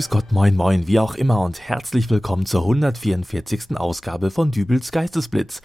Grüß Gott, moin, moin, wie auch immer und herzlich willkommen zur 144. Ausgabe von Dübels Geistesblitz.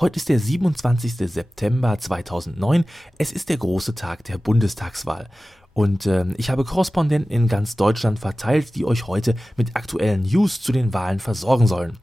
Heute ist der 27. September 2009. Es ist der große Tag der Bundestagswahl. Und äh, ich habe Korrespondenten in ganz Deutschland verteilt, die euch heute mit aktuellen News zu den Wahlen versorgen sollen.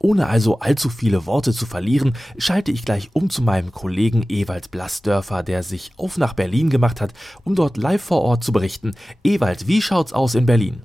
Ohne also allzu viele Worte zu verlieren, schalte ich gleich um zu meinem Kollegen Ewald Blassdörfer, der sich auf nach Berlin gemacht hat, um dort live vor Ort zu berichten. Ewald, wie schaut's aus in Berlin?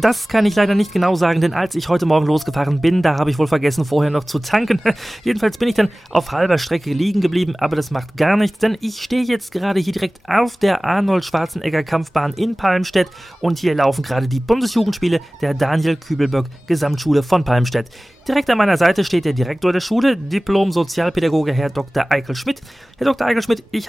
Das kann ich leider nicht genau sagen, denn als ich heute Morgen losgefahren bin, da habe ich wohl vergessen, vorher noch zu tanken. Jedenfalls bin ich dann auf halber Strecke liegen geblieben, aber das macht gar nichts, denn ich stehe jetzt gerade hier direkt auf der Arnold Schwarzenegger Kampfbahn in Palmstedt und hier laufen gerade die Bundesjugendspiele der Daniel Kübelböck Gesamtschule von Palmstedt. Direkt an meiner Seite steht der Direktor der Schule, Diplom-Sozialpädagoge Herr Dr. Eichel Schmidt. Herr Dr. Eichel Schmidt, ich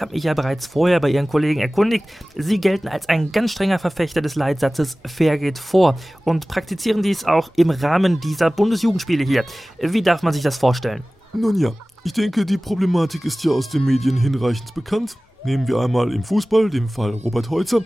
habe mich ja bereits vorher bei Ihren Kollegen erkundigt. Sie gelten als ein ganz strenger Verfechter des Leitsatzes Fair geht vor und praktizieren dies auch im Rahmen dieser Bundesjugendspiele hier. Wie darf man sich das vorstellen? Nun ja, ich denke, die Problematik ist ja aus den Medien hinreichend bekannt. Nehmen wir einmal im Fußball, dem Fall Robert Heutzer,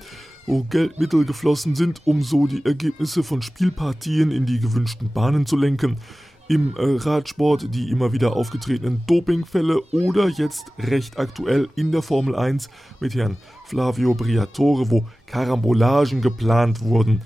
wo Geldmittel geflossen sind, um so die Ergebnisse von Spielpartien in die gewünschten Bahnen zu lenken. Im äh, Radsport die immer wieder aufgetretenen Dopingfälle oder jetzt recht aktuell in der Formel 1 mit Herrn Flavio Briatore, wo Karambolagen geplant wurden.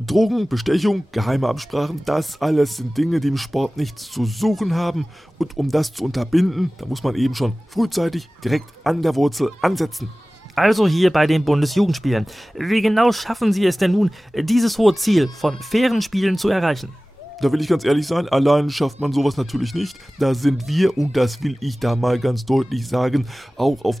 Drogen, Bestechung, geheime Absprachen, das alles sind Dinge, die im Sport nichts zu suchen haben. Und um das zu unterbinden, da muss man eben schon frühzeitig direkt an der Wurzel ansetzen. Also hier bei den Bundesjugendspielen. Wie genau schaffen Sie es denn nun, dieses hohe Ziel von fairen Spielen zu erreichen? Da will ich ganz ehrlich sein, allein schafft man sowas natürlich nicht. Da sind wir, und das will ich da mal ganz deutlich sagen, auch auf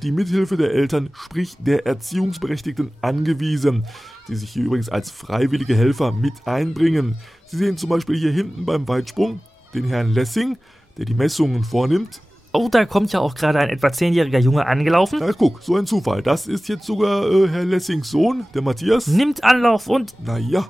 die Mithilfe der Eltern, sprich der Erziehungsberechtigten, angewiesen, die sich hier übrigens als freiwillige Helfer mit einbringen. Sie sehen zum Beispiel hier hinten beim Weitsprung den Herrn Lessing, der die Messungen vornimmt. Oh, da kommt ja auch gerade ein etwa zehnjähriger Junge angelaufen. Na guck, so ein Zufall. Das ist jetzt sogar äh, Herr Lessings Sohn, der Matthias. Nimmt Anlauf und... Naja,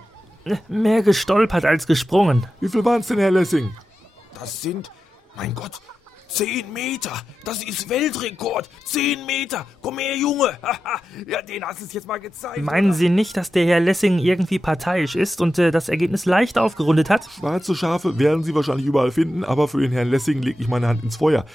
Mehr gestolpert als gesprungen. wie viel waren es denn, Herr Lessing? Das sind, mein Gott, 10 Meter. Das ist Weltrekord. 10 Meter. Komm her, Junge. ja, den hast du es jetzt mal gezeigt. Meinen oder? Sie nicht, dass der Herr Lessing irgendwie parteiisch ist und äh, das Ergebnis leicht aufgerundet hat? Schwarze Schafe werden Sie wahrscheinlich überall finden, aber für den Herrn Lessing lege ich meine Hand ins Feuer.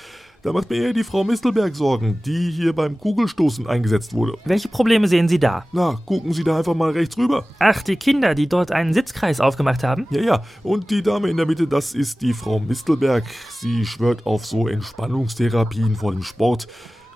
Da macht mir eher die Frau Mistelberg Sorgen, die hier beim Kugelstoßen eingesetzt wurde. Welche Probleme sehen Sie da? Na, gucken Sie da einfach mal rechts rüber. Ach, die Kinder, die dort einen Sitzkreis aufgemacht haben? Ja, ja, und die Dame in der Mitte, das ist die Frau Mistelberg. Sie schwört auf so Entspannungstherapien vor dem Sport.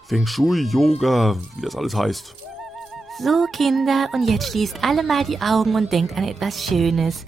Feng Shui, Yoga, wie das alles heißt. So, Kinder, und jetzt schließt alle mal die Augen und denkt an etwas Schönes.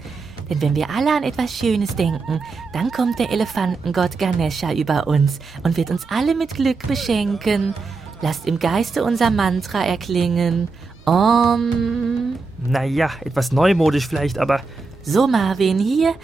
Denn wenn wir alle an etwas Schönes denken, dann kommt der Elefantengott Ganesha über uns und wird uns alle mit Glück beschenken. Lasst im Geiste unser Mantra erklingen. Om. Naja, etwas neumodisch vielleicht, aber So, Marvin, hier.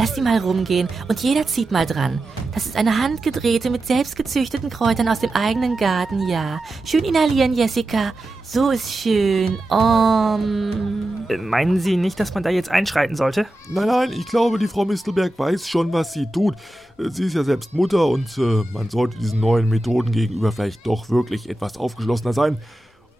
Lass die mal rumgehen und jeder zieht mal dran. Das ist eine handgedrehte mit selbstgezüchteten Kräutern aus dem eigenen Garten, ja. Schön inhalieren, Jessica. So ist schön. Om. äh, meinen Sie nicht, dass man da jetzt einschreiten sollte? Nein, nein, ich glaube, die Frau Mistelberg weiß schon, was sie tut. Äh, Sie ist ja selbst Mutter und äh, man sollte diesen neuen Methoden gegenüber vielleicht doch wirklich etwas aufgeschlossener sein.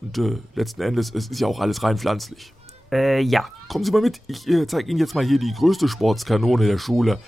Und äh, letzten Endes, es ist ja auch alles rein pflanzlich. Äh, ja. Kommen Sie mal mit, ich äh, zeige Ihnen jetzt mal hier die größte Sportskanone der Schule.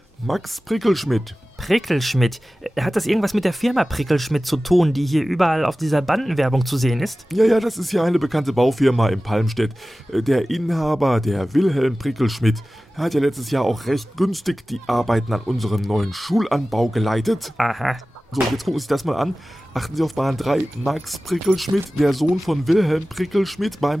Max Prickelschmidt. Prickelschmidt. Äh, Hat das irgendwas mit der Firma Prickelschmidt zu tun, die hier überall auf dieser Bandenwerbung zu sehen ist? Ja, ja, das ist ja eine bekannte Baufirma in Palmstedt. Äh, Der Inhaber, der Wilhelm Prickelschmidt, hat ja letztes Jahr auch recht günstig die Arbeiten an unserem neuen Schulanbau geleitet. Aha. So, jetzt gucken Sie sich das mal an. Achten Sie auf Bahn 3. Max Prickelschmidt, der Sohn von Wilhelm Prickelschmidt beim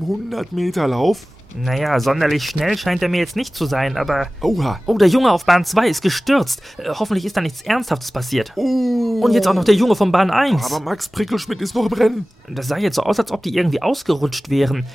100-Meter-Lauf. Naja, sonderlich schnell scheint er mir jetzt nicht zu sein, aber. Oha. Oh, der Junge auf Bahn 2 ist gestürzt. Äh, hoffentlich ist da nichts Ernsthaftes passiert. Und jetzt auch noch der Junge von Bahn 1. Aber Max Prickelschmidt ist noch im Rennen. Das sah jetzt so aus, als ob die irgendwie ausgerutscht wären.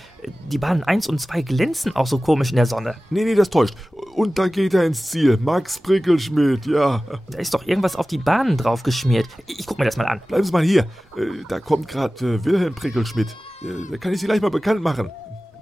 Die Bahnen 1 und 2 glänzen auch so komisch in der Sonne. Nee, nee, das täuscht. Und da geht er ins Ziel. Max Prickelschmidt, ja. Da ist doch irgendwas auf die Bahnen drauf geschmiert. Ich guck mir das mal an. Bleiben Sie mal hier. Äh, Da kommt gerade äh, Wilhelm Prickelschmidt. Äh, Da kann ich Sie gleich mal bekannt machen.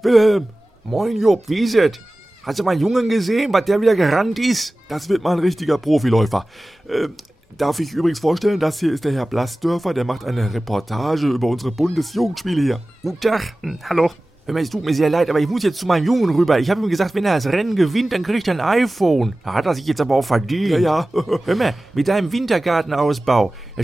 Wilhelm, Moin, Job, wie ist es? Hast du meinen Jungen gesehen, was der wieder gerannt ist? das wird mal ein richtiger Profiläufer. Äh, Darf ich übrigens vorstellen, das hier ist der Herr Blassdörfer, der macht eine Reportage über unsere Bundesjugendspiele hier. Guten Tag. Hm, Hallo. Hör mal, es tut mir sehr leid, aber ich muss jetzt zu meinem Jungen rüber. Ich habe ihm gesagt, wenn er das Rennen gewinnt, dann kriegt er ein iPhone. Da hat er sich jetzt aber auch verdient. Ja, ja. Hör mal, mit deinem Wintergartenausbau, da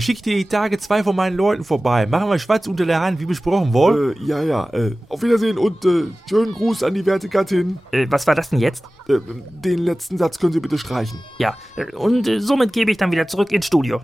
schickt dir die Tage zwei von meinen Leuten vorbei. Machen wir schwarz unter der Hand, wie besprochen, wohl? Äh, ja, ja. Äh, auf Wiedersehen und äh, schönen Gruß an die werte Gattin. Äh, was war das denn jetzt? Äh, den letzten Satz können Sie bitte streichen. Ja, äh, und äh, somit gebe ich dann wieder zurück ins Studio.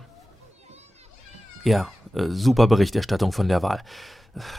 Ja, äh, super Berichterstattung von der Wahl.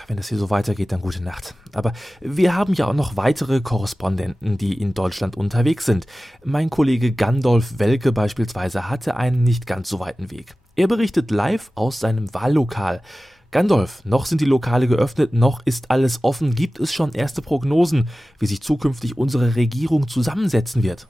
Wenn das hier so weitergeht, dann gute Nacht. Aber wir haben ja auch noch weitere Korrespondenten, die in Deutschland unterwegs sind. Mein Kollege Gandolf Welke beispielsweise hatte einen nicht ganz so weiten Weg. Er berichtet live aus seinem Wahllokal. Gandolf, noch sind die Lokale geöffnet, noch ist alles offen. Gibt es schon erste Prognosen, wie sich zukünftig unsere Regierung zusammensetzen wird?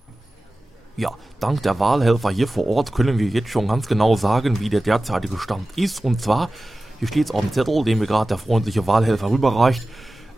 Ja, dank der Wahlhelfer hier vor Ort können wir jetzt schon ganz genau sagen, wie der derzeitige Stand ist. Und zwar hier steht es auf dem Zettel, den mir gerade der freundliche Wahlhelfer rüberreicht.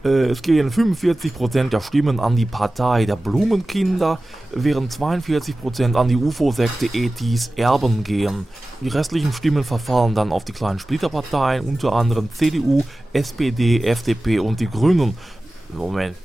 Äh, es gehen 45% der Stimmen an die Partei der Blumenkinder, während 42% an die UFO-Sekte Ethis Erben gehen. Die restlichen Stimmen verfallen dann auf die kleinen Splitterparteien, unter anderem CDU, SPD, FDP und die Grünen. Moment,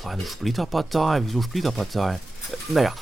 kleine Splitterpartei? Wieso Splitterpartei? Äh, naja,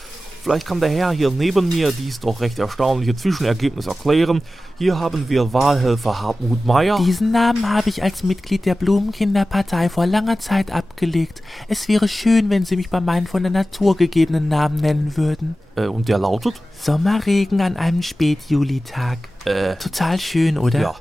Vielleicht kann der Herr hier neben mir dies doch recht erstaunliche Zwischenergebnis erklären. Hier haben wir Wahlhelfer Hartmut Meyer. Diesen Namen habe ich als Mitglied der Blumenkinderpartei vor langer Zeit abgelegt. Es wäre schön, wenn Sie mich bei meinen von der Natur gegebenen Namen nennen würden. Äh, und der lautet? Sommerregen an einem Spätjulitag. Äh, Total schön, oder? ja.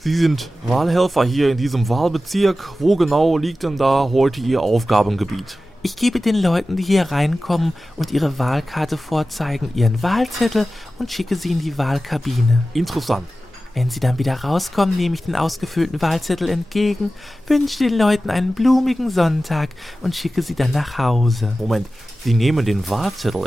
Sie sind Wahlhelfer hier in diesem Wahlbezirk. Wo genau liegt denn da heute Ihr Aufgabengebiet? Ich gebe den Leuten, die hier reinkommen und ihre Wahlkarte vorzeigen, ihren Wahlzettel und schicke sie in die Wahlkabine. Interessant. Wenn sie dann wieder rauskommen, nehme ich den ausgefüllten Wahlzettel entgegen, wünsche den Leuten einen blumigen Sonntag und schicke sie dann nach Hause. Moment, Sie nehmen den Wahlzettel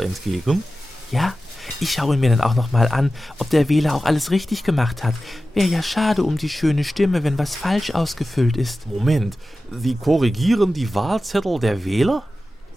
entgegen? Ja, ich schaue ihn mir dann auch nochmal an, ob der Wähler auch alles richtig gemacht hat. Wäre ja schade um die schöne Stimme, wenn was falsch ausgefüllt ist. Moment, Sie korrigieren die Wahlzettel der Wähler?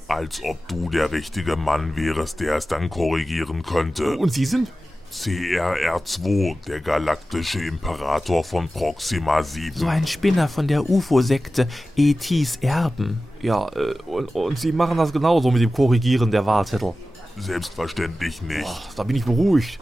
Als ob du der richtige Mann wärest, der es dann korrigieren könnte. Und Sie sind? CRR2, der galaktische Imperator von Proxima 7. So ein Spinner von der UFO-Sekte E.T.s Erben. Ja, äh, und, und Sie machen das genauso mit dem Korrigieren der Wahlzettel. Selbstverständlich nicht. Ach, da bin ich beruhigt.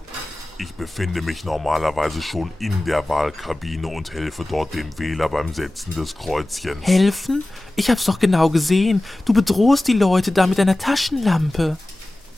Ich befinde mich normalerweise schon in der Wahlkabine und helfe dort dem Wähler beim Setzen des Kreuzchens. Helfen? Ich hab's doch genau gesehen. Du bedrohst die Leute da mit deiner Taschenlampe.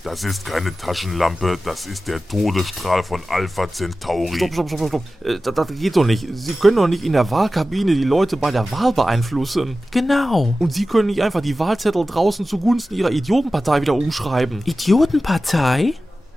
Das ist keine Taschenlampe, das ist der Todesstrahl von Alpha Centauri. Stopp, stopp, stopp, stopp. Äh, das, das geht doch nicht. Sie können doch nicht in der Wahlkabine die Leute bei der Wahl beeinflussen. Genau. Und Sie können nicht einfach die Wahlzettel draußen zugunsten Ihrer Idiotenpartei wieder umschreiben. Idiotenpartei?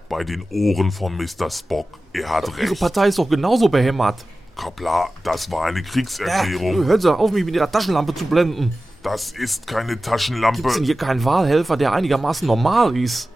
Bei den Ohren von Mr. Spock. Er hat Ihre recht. Partei ist doch genauso behämmert. Kapla, das war eine Äh, Kriegserklärung. hören Sie auf, mich mit Ihrer Taschenlampe zu blenden. Das ist keine Gibt es denn Taschenlampe. hier keinen Wahlhelfer, der einigermaßen normal ist?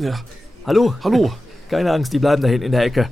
Ja. Hallo? Hallo? Keine Angst, die bleiben da hinten in der Ecke.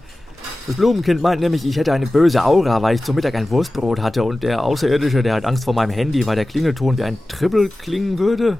Das Blumenkind meint nämlich, ich hätte eine böse Aura, weil ich zum Mittag ein Wurstbrot hatte und der Außerirdische, der hat Angst vor meinem Handy, weil der Klingelton wie ein Tribbel klingen würde.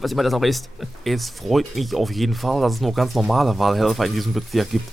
Was immer das auch ist. Es freut mich auf jeden Fall, dass es noch ganz normale Wahlhelfer in diesem Bezirk gibt.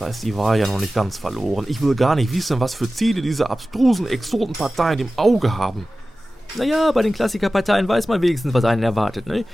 Da ist die Wahl ja noch nicht ganz verloren. Ich will gar nicht wissen, was für Ziele diese abstrusen Exotenparteien im Auge haben. Naja, bei den Klassikerparteien weiß man wenigstens, was einen erwartet, ne?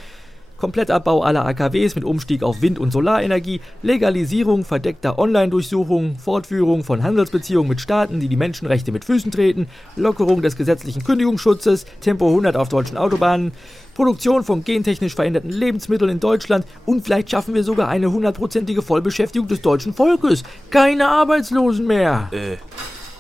Komplettabbau aller AKWs mit Umstieg auf Wind- und Solarenergie, Legalisierung verdeckter Online-Durchsuchungen, Fortführung von Handelsbeziehungen mit Staaten, die die Menschenrechte mit Füßen treten, Lockerung des gesetzlichen Kündigungsschutzes, Tempo 100 auf deutschen Autobahnen, Produktion von gentechnisch veränderten Lebensmitteln in Deutschland und vielleicht schaffen wir sogar eine hundertprozentige Vollbeschäftigung des deutschen Volkes. Keine Arbeitslosen mehr. Äh,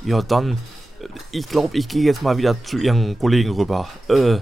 ja dann, äh, ich glaube, ich gehe jetzt mal wieder zu Ihren Kollegen rüber. Äh,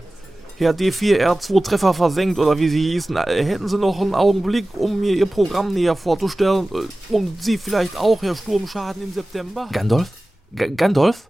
Herr D4R2 Treffer versenkt oder wie Sie hießen, äh, hätten Sie noch einen Augenblick, um mir Ihr Programm näher vorzustellen? Äh, Und Sie vielleicht auch, Herr Sturmschaden im September? Gandalf? G Gandalf?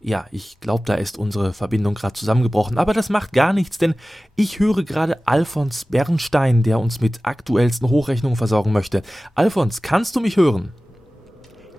Ja, ich glaube, da ist unsere Verbindung gerade zusammengebrochen, aber das macht gar nichts, denn ich höre gerade Alfons Bernstein, der uns mit aktuellsten Hochrechnungen versorgen möchte. Alfons, kannst du mich hören?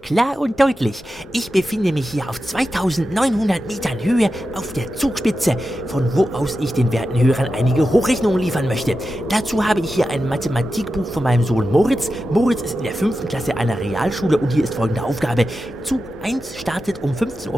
Klar und deutlich. Ich befinde mich hier auf 2900 Metern Höhe auf der Zugspitze, von wo aus ich den werten Hörern einige Hochrechnungen liefern möchte. Dazu habe ich hier ein Mathematikbuch von meinem Sohn Moritz. Moritz ist in der fünften Klasse einer Realschule und hier ist folgende Aufgabe. Zug 1 startet um 15.45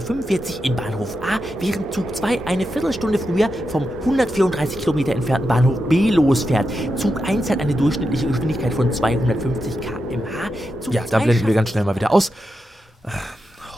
Uhr in Bahnhof A, während Zug 2 eine Viertelstunde früher vom 134 Kilometer entfernten Bahnhof B losfährt. Zug 1 hat eine durchschnittliche Geschwindigkeit von 250 km/h. Ja, da 2 blenden wir ganz schnell mal wieder aus.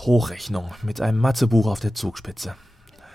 Hochrechnung mit einem Mathebuch auf der Zugspitze.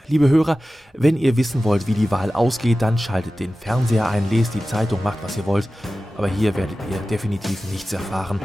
Liebe Hörer, wenn ihr wissen wollt, wie die Wahl ausgeht, dann schaltet den Fernseher ein, lest die Zeitung, macht was ihr wollt. Aber hier werdet ihr definitiv nichts erfahren.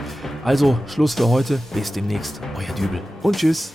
Also Schluss für heute, bis demnächst, euer Dübel und tschüss.